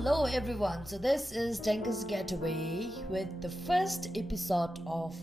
Hello, everyone. So, this is Denka's Getaway with the first episode of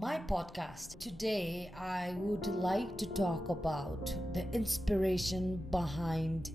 my podcast. Today, I would like to talk about the inspiration behind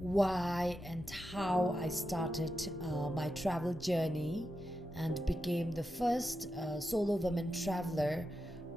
why and how I started uh, my travel journey and became the first uh, solo woman traveler,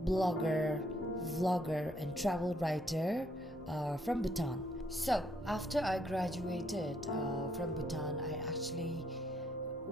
blogger, vlogger, and travel writer uh, from Bhutan. So, after I graduated uh, from Bhutan, I actually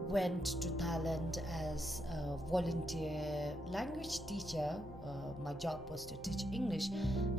went to Thailand as a volunteer language teacher. Uh, my job was to teach English,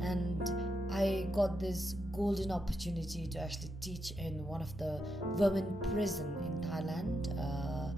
and I got this golden opportunity to actually teach in one of the women prison in Thailand. Uh,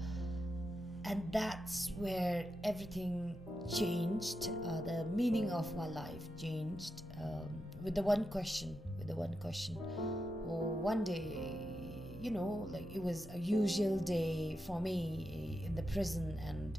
and that's where everything changed. Uh, the meaning of my life changed um, with the one question the one question. Or one day, you know, like it was a usual day for me in the prison, and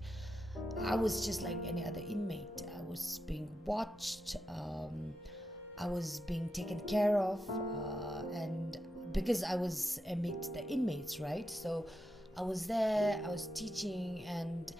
I was just like any other inmate. I was being watched. Um, I was being taken care of, uh, and because I was amid the inmates, right? So I was there. I was teaching and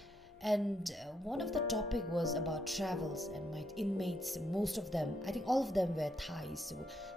and uh, one of the topic was about travels and my inmates most of them i think all of them were thais so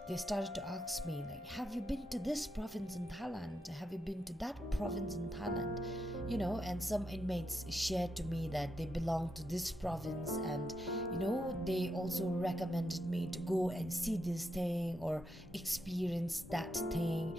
they started to ask me like have you been to this province in thailand? Have you been to that province in thailand? You know and some inmates shared to me that they belong to this province and you know they also recommended me to go and see this thing or experience that thing.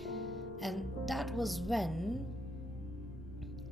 And that was when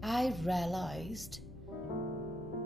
i realized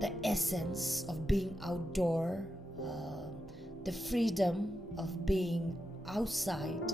the essence of being outdoor, uh, the freedom of being outside,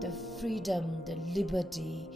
the freedom, the liberty,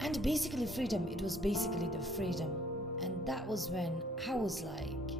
and basically freedom. It was basically the freedom. And that was when I was like,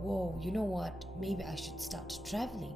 whoa, you know what? Maybe I should start traveling.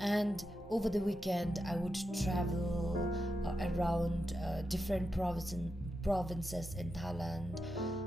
And over the weekend, I would travel uh, around uh, different provinces provinces in Thailand.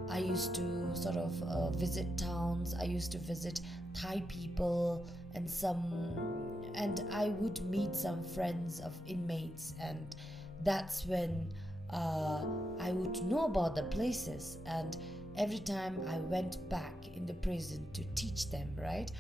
I used to sort of uh, visit towns. I used to visit Thai people and some, and I would meet some friends of inmates, and that's when uh, I would know about the places. And every time I went back in the prison to teach them, right?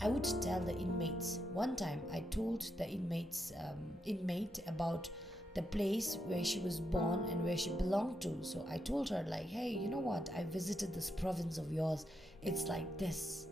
I would tell the inmates. One time, I told the inmates um, inmate about the place where she was born and where she belonged to. So I told her, like, hey, you know what? I visited this province of yours. It's like this.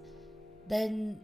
Then,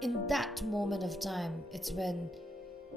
in that moment of time, it's when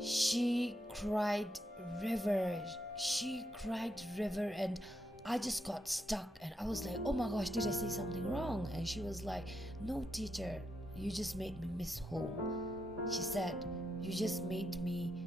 she cried river. She cried river, and I just got stuck. And I was like, oh my gosh, did I say something wrong? And she was like, no, teacher, you just made me miss home. She said, you just made me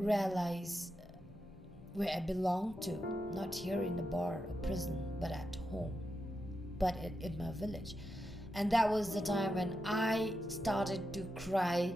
realize where I belong to, not here in the bar or prison, but at home, but in, in my village. And that was the time when I started to cry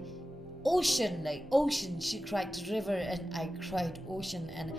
ocean, like ocean. She cried river, and I cried ocean. And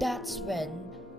that's when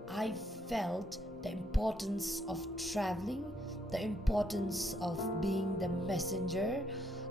I felt the importance of traveling, the importance of being the messenger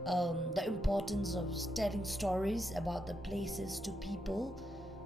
um, the importance of telling stories about the places to people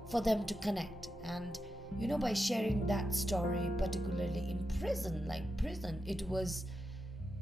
for them to connect. And you know by sharing that story particularly in prison like prison it was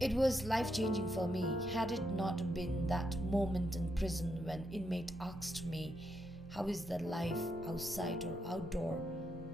it was life changing for me. Had it not been that moment in prison when inmate asked me how is the life outside or outdoor?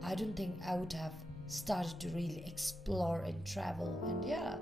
I don't think i would have started to really explore and travel. And yeah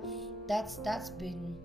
that's that's been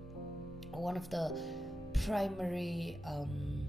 one of the primary um,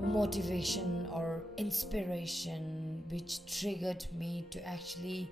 motivation or inspiration which triggered me to actually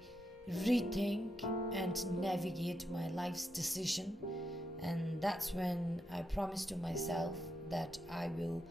rethink and navigate my life's decision. And that's when I promised to myself that I will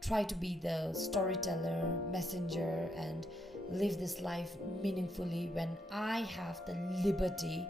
try to be the storyteller, messenger, and live this life meaningfully when I have the liberty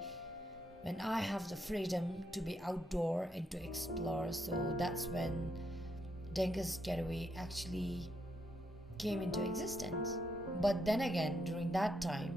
when I have the freedom to be outdoor and to explore. So that's when Denka's Getaway actually came into existence. But then again, during that time,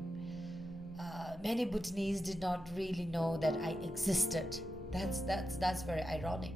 uh, many Bhutanese did not really know that I existed. That's that's that's very ironic.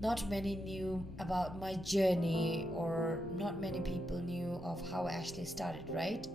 not many knew about my journey or not many people knew of how I actually started, right?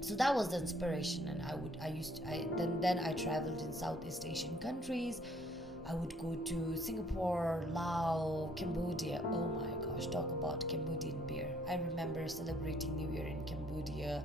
So that was the inspiration and I would I used to, I then then I traveled in Southeast Asian countries. I would go to Singapore, Laos, Cambodia. Oh my gosh, talk about Cambodian beer. I remember celebrating New Year in Cambodia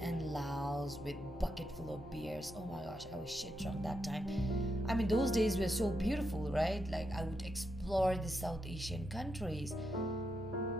and Laos with bucket full of beers. Oh my gosh, I was shit drunk that time. I mean, those days were so beautiful, right? Like I would explore the South Asian countries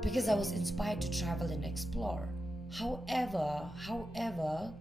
because I was inspired to travel and explore. However, however,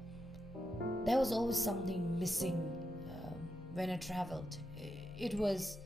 there was always something missing um, when I traveled. It was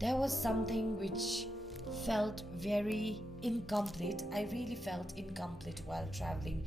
there was something which felt very incomplete. I really felt incomplete while traveling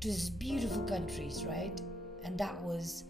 to these beautiful countries, right? And that was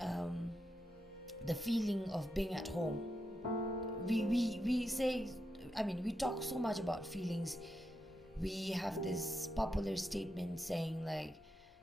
um, the feeling of being at home. We, we, we say, I mean, we talk so much about feelings. We have this popular statement saying, like,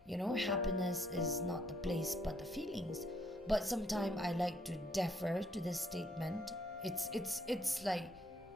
you know, happiness is not the place but the feelings. But sometimes I like to defer to this statement. It's it's it's like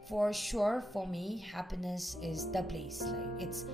for sure for me happiness is the place like it's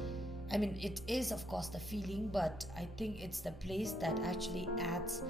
I mean, it is, of course, the feeling, but I think it's the place that actually adds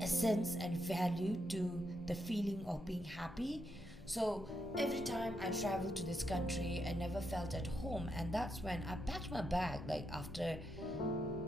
essence and value to the feeling of being happy. So every time I traveled to this country, I never felt at home, and that's when I packed my bag. Like after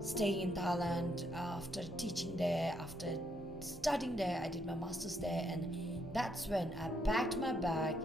staying in Thailand, after teaching there, after studying there, I did my master's there, and that's when I packed my bag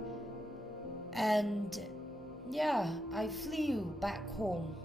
and yeah, I flew back home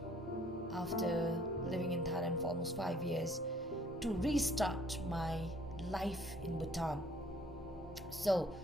after living in Thailand for almost five years to restart my life in Bhutan. So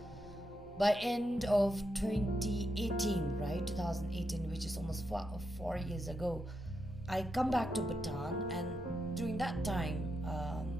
by end of 2018, right, 2018, which is almost four, four years ago, I come back to Bhutan, and during that time, um,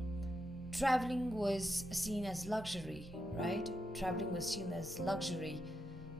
traveling was seen as luxury, right? Traveling was seen as luxury.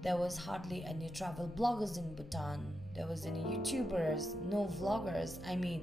There was hardly any travel bloggers in Bhutan there was any youtubers no vloggers i mean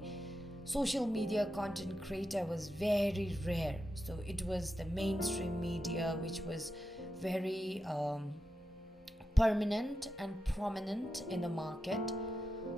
social media content creator was very rare so it was the mainstream media which was very um, permanent and prominent in the market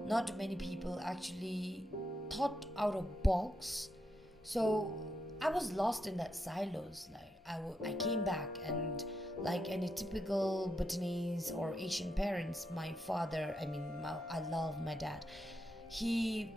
not many people actually thought out of box so i was lost in that silos like I, w- I came back and like any typical Bhutanese or Asian parents, my father, I mean, my, I love my dad. He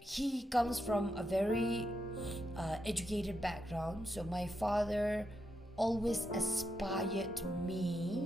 he comes from a very uh, educated background. So my father always aspired me,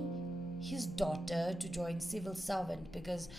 his daughter, to join civil servant because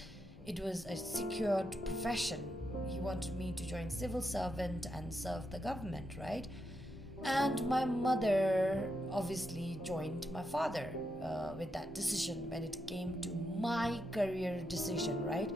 it was a secured profession. He wanted me to join civil servant and serve the government, right? And my mother obviously joined my father uh, with that decision when it came to my career decision, right?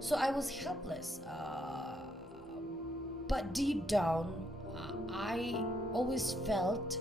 So I was helpless. Uh, but deep down, I always felt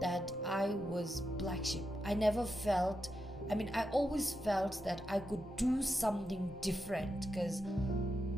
that I was black sheep. I never felt, I mean, I always felt that I could do something different because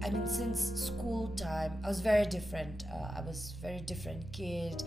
I mean, since school time, I was very different. Uh, I was very different kid.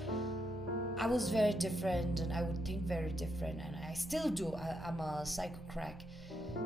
I was very different, and I would think very different, and I still do. I, am a psycho crack.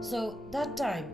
So that time,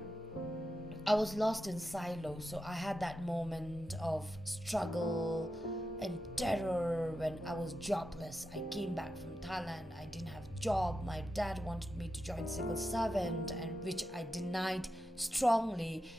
I was lost in silo. So I had that moment of struggle and terror when I was jobless. I came back from Thailand. I didn't have job. My dad wanted me to join civil servant, and which I denied strongly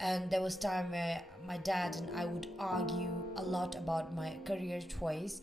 and there was time where my dad and I would argue a lot about my career choice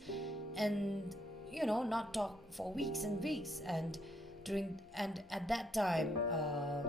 and you know not talk for weeks and weeks and during and at that time uh,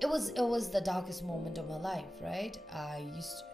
it was it was the darkest moment of my life right I used to,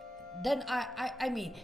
then I, I I mean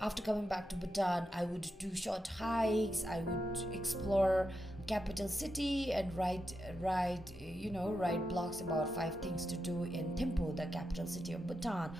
after coming back to Bhutan I would do short hikes I would explore capital city and write write you know write blogs about five things to do in Thimphu, the capital city of Bhutan,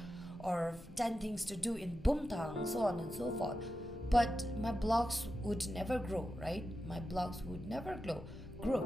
or ten things to do in Bumthang, so on and so forth. But my blogs would never grow, right? My blogs would never grow, grow.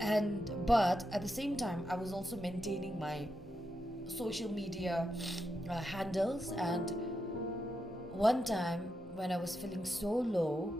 And but at the same time, I was also maintaining my social media uh, handles. And one time when I was feeling so low,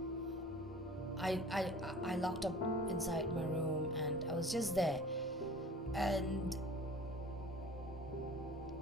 I, I I locked up inside my room and I was just there. And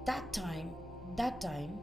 that time that time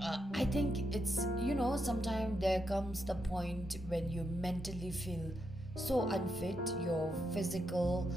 uh, I think it's you know sometimes there comes the point when you mentally feel so unfit your physical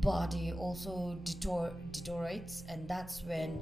body also deter- deteriorates and that's when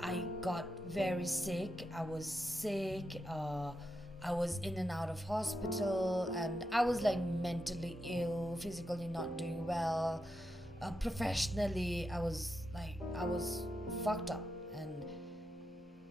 I got very sick. I was sick uh, I was in and out of hospital and I was like mentally ill physically not doing well. Uh, professionally I was like I was fucked up. And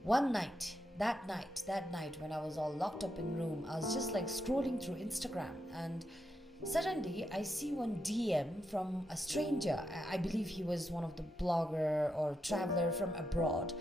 one night that night that night when i was all locked up in room i was just like scrolling through instagram and suddenly i see one dm from a stranger. I, believe he was one of the blogger or traveler from abroad.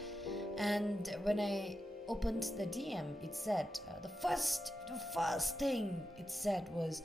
And when i opened the dm it said uh, the first the first thing it said was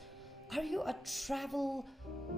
are you a travel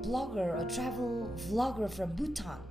blogger a travel vlogger from bhutan?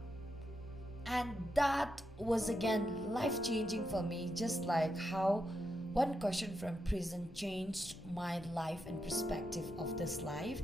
And that was again life changing for me just like how one question from prison changed my life and perspective of this life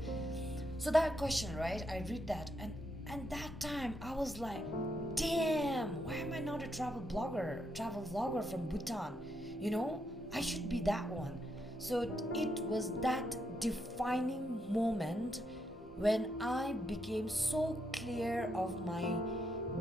so that question right i read that and and that time i was like damn why am i not a travel blogger travel vlogger from bhutan you know i should be that one so it was that defining moment when i became so clear of my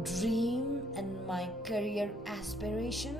dream and my career aspiration.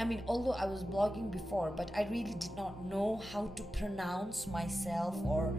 I mean, although I was blogging before, but I really did not know how to pronounce myself or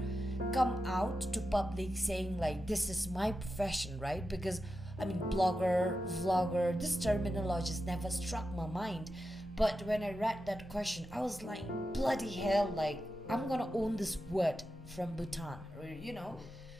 come out to public saying, like, this is my profession, right? Because I mean, blogger, vlogger, this terminology just never struck my mind. But when I read that question, I was like, bloody hell, like, I'm gonna own this word from Bhutan, you know?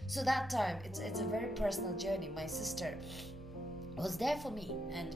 So that time, it's, it's a very personal journey. My sister, was there for me and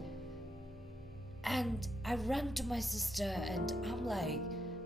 and I ran to my sister and I'm like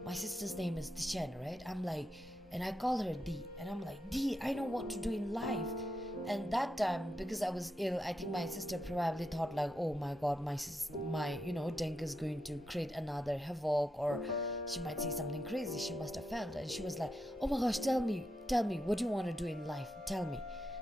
my sister's name is Dichen, right? I'm like and I call her D. And I'm like D I know what to do in life. And that time because I was ill I think my sister probably thought like oh my god my sis- my you know Denk is going to create another havoc or she might see something crazy. She must have felt and she was like oh my gosh tell me tell me what do you want to do in life? Tell me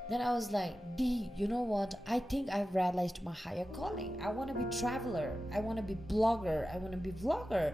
then I was like, D, you know what? I think I've realized my higher calling. I want to be traveler. I want to be blogger. I want to be vlogger.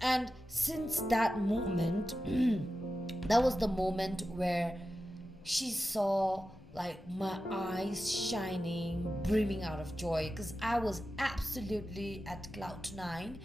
And since that moment, that was the moment where she saw like my eyes shining, brimming out of joy because I was absolutely at cloud nine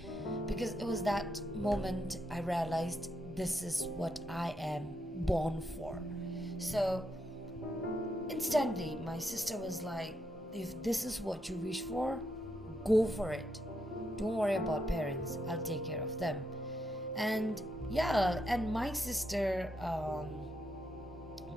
because it was that moment I realized this is what I am born for. So Instantly, my sister was like, if this is what you wish for, go for it. Don't worry about parents, I'll take care of them. And yeah, and my sister, um,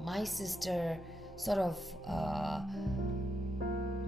my sister sort of uh,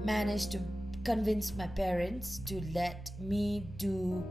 managed to convince my parents to let me do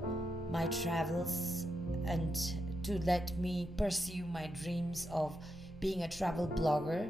my travels and to let me pursue my dreams of being a travel blogger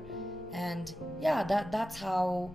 and yeah that that's how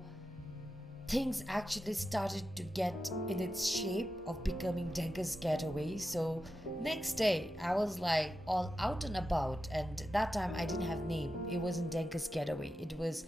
things actually started to get in its shape of becoming Denka's getaway. So next day I was like all out and about and that time I didn't have name. It wasn't Denka's getaway. It was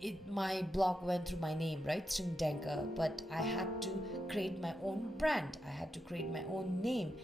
it my blog went through my name, right? Tshering Denka, but I had to create my own brand. I had to create my own name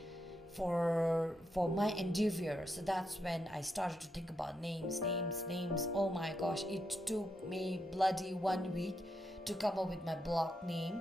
for for my endeavor. So that's when i started to think about names names names. Oh my gosh it took me bloody one week to come up with my blog name.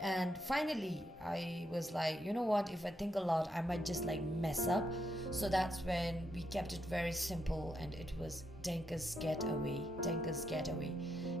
And finally i was like you know what? If i think a lot i might just like mess up. So that's when we kept it very simple and it was denka's getaway denka's getaway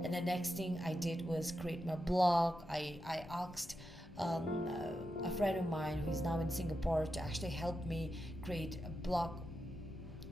and the next thing i did was create my blog i i asked um, a friend of mine who is now in Singapore to actually help me create a blog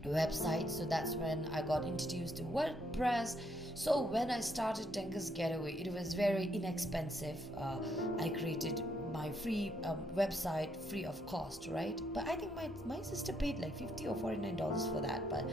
website. So that's when I got introduced to WordPress. So when I started Denka's Getaway, it was very inexpensive. Uh, I created my free um, website free of cost right but i think my my sister paid like 50 or 49 dollars for that but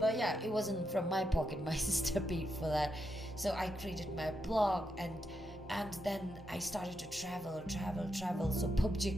but yeah it wasn't from my pocket my sister paid for that so i created my blog and and then I started to travel, travel, travel. So PUBG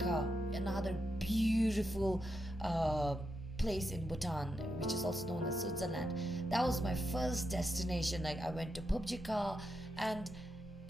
another beautiful uh, place in Bhutan, which is also known as Switzerland. That was my first destination. Like I went to Phobjikha and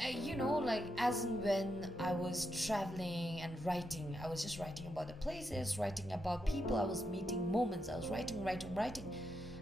uh, you know, like as and when I was traveling and writing, I was just writing about the places, writing about people I was meeting, moments. I was writing, writing, writing,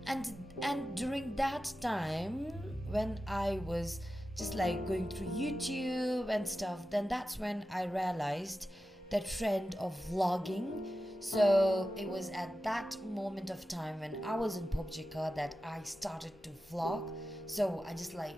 and and during that time when I was just like going through YouTube and stuff, then that's when I realized the trend of vlogging. So it was at that moment of time when I was in Phobjikha that I started to vlog. So I just like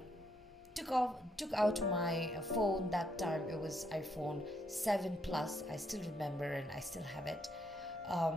took off took out my phone that time it was iphone 7 plus i still remember and i still have it um,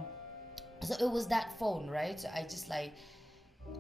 so it was that phone right so i just like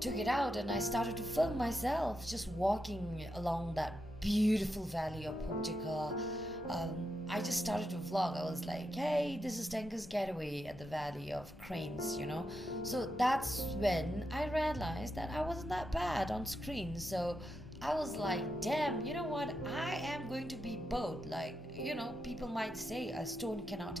took it out and i started to film myself just walking along that beautiful valley of Phobjikha. Um, I just started to vlog. I was like, hey, this is Denka's getaway at the Valley of Cranes, you know? So that's when I realized that I wasn't that bad on screen. So I was like, damn, you know what? I am going to be both. Like, you know, people might say a stone cannot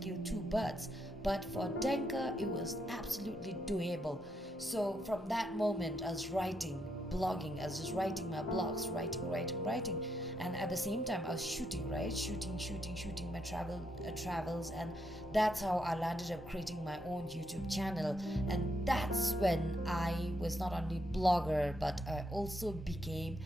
kill two birds, but for Denka, it was absolutely doable. So from that moment, I was writing, blogging, I was just writing my blogs, writing, writing, writing, and at the same time, I was shooting, right? Shooting, shooting, shooting my travel uh, travels, and that's how I landed up creating my own YouTube channel. And that's when I was not only blogger, but I also became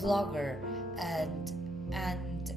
vlogger, and and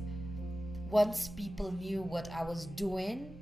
once people knew what I was doing,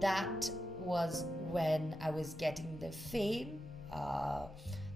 that was when I was getting the fame. Uh,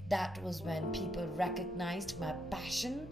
that was when people recognized my passion.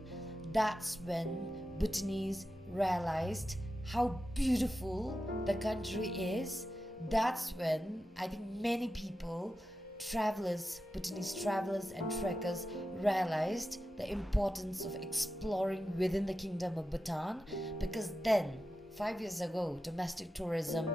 That's when Bhutanese realized how beautiful the country is. That's when I think many people, travelers, Bhutanese travelers and trekkers, realized the importance of exploring within the kingdom of Bhutan because then, five years ago, domestic tourism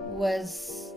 was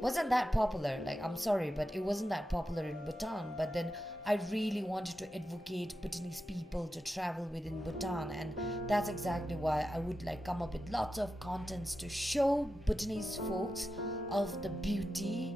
wasn't that popular like i'm sorry but it wasn't that popular in bhutan but then i really wanted to advocate bhutanese people to travel within bhutan and that's exactly why i would like come up with lots of contents to show bhutanese folks of the beauty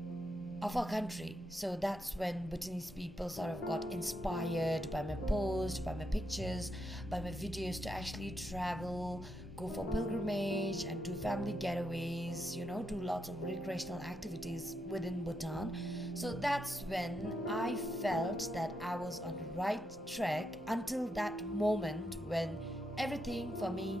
of our country. So that's when Bhutanese people sort of got inspired by my post, by my pictures, by my videos to actually travel, go for pilgrimage and do family getaways, you know, do lots of recreational activities within Bhutan. So that's when I felt that I was on the right track until that moment when everything for me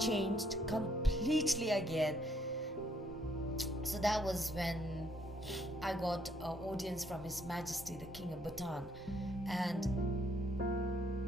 changed completely again. So that was when I got an audience from His Majesty the King of Bhutan. And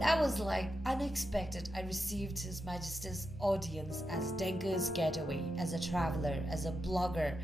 that was like unexpected. I received His Majesty's audience as Denka's getaway, as a traveler, as a blogger.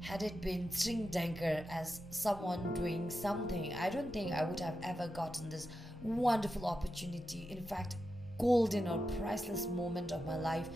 Had it been Tshering Denka as someone doing something, I don't think I would have ever gotten this wonderful opportunity. In fact, golden or priceless moment of my life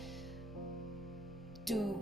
to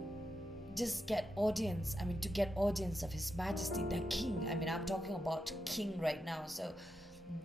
just get audience. I mean, to get audience of His Majesty the King. I mean, I'm talking about King right now. So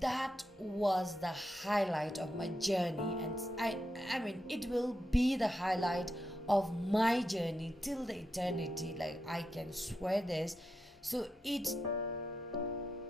that was the highlight of my journey and i i mean it will be the highlight of my journey till the eternity like i can swear this. So it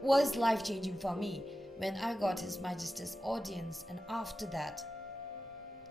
was life changing for me when i got his majesty's audience and after that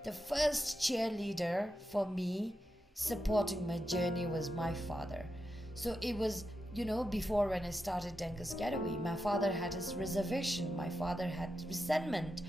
the first cheerleader for me supporting my journey was my father. So it was you know, before when I started Denka's Getaway, my father had his reservation. My father had resentment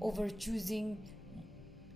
over choosing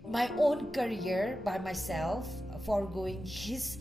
my own career by myself, foregoing his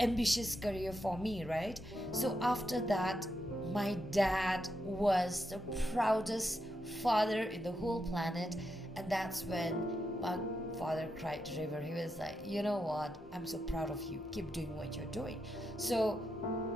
ambitious career for me, right? So after that, my dad was the proudest father in the whole planet, and that's when my father cried to river he was like you know what? I'm so proud of you. Keep doing what you're doing. So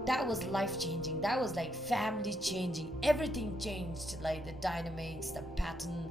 that was life changing that was like family changing. Everything changed like the dynamics the pattern.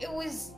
It was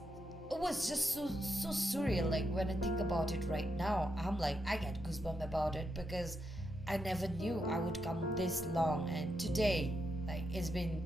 it was just so so surreal. Like when i think about it right now i'm like i get goosebumps about it because i never knew i would come this long. And today like it's been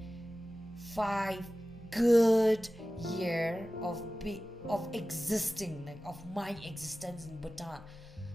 five good year of be of existing like of my existence in bhutan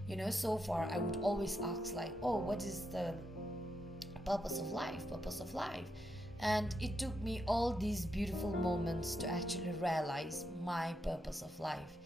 you know so far i would always ask like oh what is the purpose of life, purpose of life. And it took me all these beautiful moments to actually realize my purpose of life.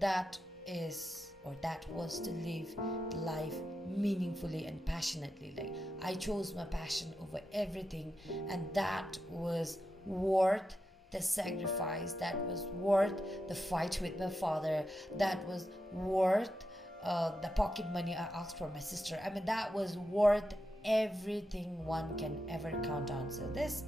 That is, or that was to live life meaningfully and passionately. Like I chose my passion over everything, and that was worth the sacrifice, that was worth the fight with my father, that was worth uh, the pocket money I asked for my sister. I mean, that was worth everything one can ever count on. So, this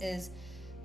is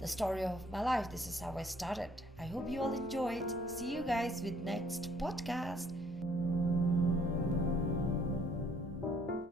the story of my life. This is how I started. I hope you all enjoyed. See you guys with next podcast.